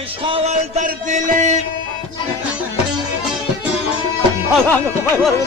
Eşkaval derdili. Allah'ım kapay var mı?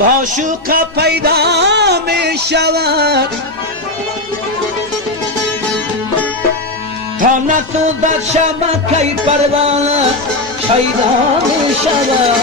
Başı kapayda meşalar. Tanaklı bakşama kay parvala Kayda meşalar.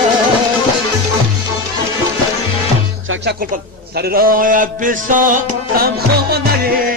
Çak çak kulpan. Sarıya bisa tam khonari.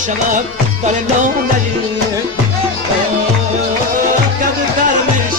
شود در می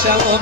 شود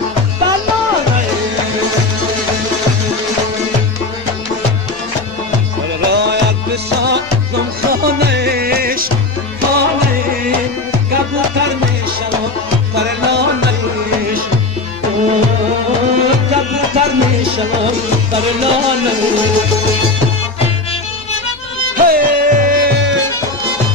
در می می شود در لانه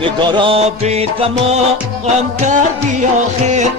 نگارا بی غما غم کردی آخر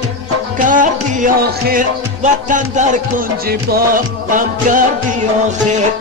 کردی آخر. وطن در کنج با غم کردی آخر.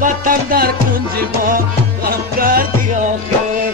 وطن در کنج با غم کردی آخر.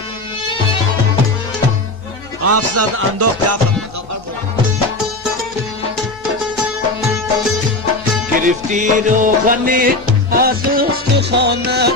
افزد انداخت افزد گرفتی روغنی از استخانه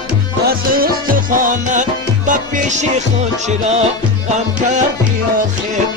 از استخانه پیش خود چرا غم کردی آخر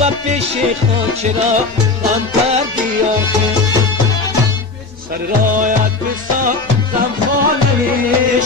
و پیش خود چرا غم کردی آخر سر رایت بسا غم خانهش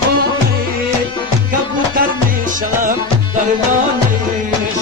خانه کبوتر میشم در لانش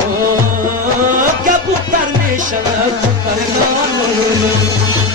آه، کبوتر میشم در لانش